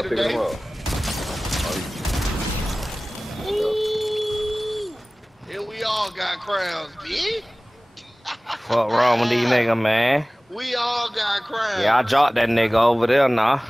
about back picking him today. up. Ooh, and we all got crowns, bitch. What wrong with these niggas, man. We all got crowns. Yeah, I dropped that nigga over there now.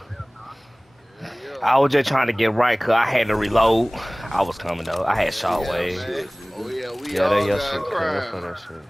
Yeah. I was just trying to get right, cause I had to reload. I was coming though. I had shockwave. Yeah, man. oh yeah, we Yeah, all that your got shit. for crowns. that shit.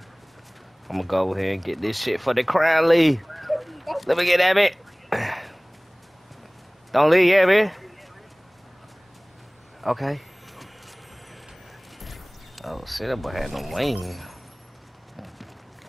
I'm gonna go ahead and get this shit for the crown Lee. Let me get that bit. Don't leave yet, man. Okay. Oh shit, that boy had no wing.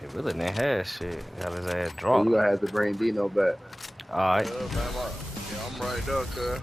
He really didn't have shit. Got his ass So dropped. you gonna have to bring Dino back. Alright. Yeah, I'm- yeah, I'm right there, cuz.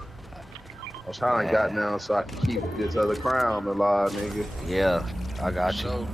I'm trying to got down so I can keep this other crown alive, nigga. Yeah, I got you. So,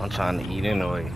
I'm trying to eat anyway.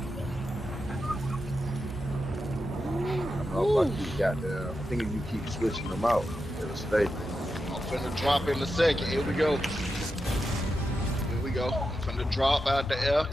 I don't know if I keep got down. I think if you keep switching them out, it'll stay. I'm finna drop in a second. Here we go. Here we go. I'm finna drop out the air.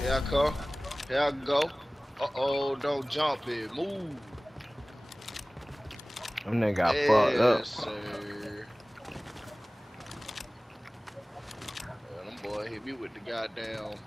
Here I come. Here I go. Uh oh, don't jump it. Move. Them nigga got fucked up. Yes, sir. Yeah, them boy hit me with the goddamn.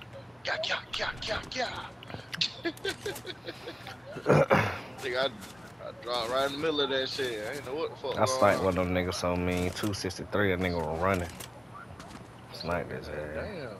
Yeah, yeah, yeah, yeah, yeah. Think I, I dropped right in the middle of that shit. I ain't know what the fuck. I going sniped on. one of them niggas so mean. 263, a nigga was running. Sniped his Damn. ass.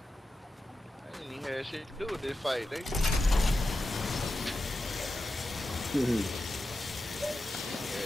I ain't even had shit to do with this fight. They had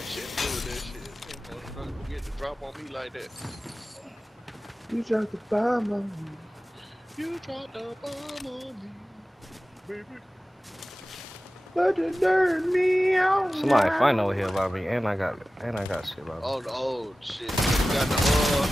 shit to do with that shit. Ain't gonna forget to drop on me like that. you dropped the bomb on me. You dropped a bomb on me, baby. But it turned me on. Somebody find over here about me, and I got and I got shit about me. Oh, the old shit. You got the uh.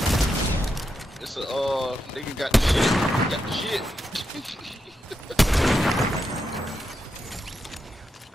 It's a uh. Nigga got the shit. Got the shit.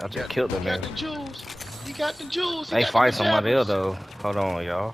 I just killed the You got the jewels. You got the jewels. They got the fight somebody else though. Hold on, y'all.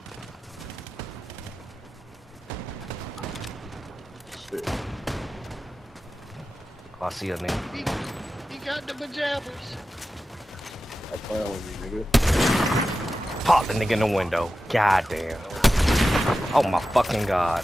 Shit. I see a nigga. He, he got the pajamas. I playing with me, nigga. Pop the nigga in the window. God damn. Oh my fucking god.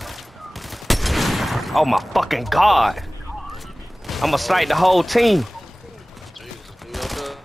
Oh my fucking god. I'ma snipe the whole team. Jesus, we up there.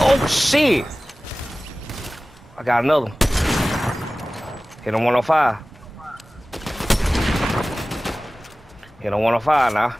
Oh shit! I got another. Hit him 105. Hit on 105 now.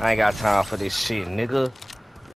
I ain't got time for this shit, nigga.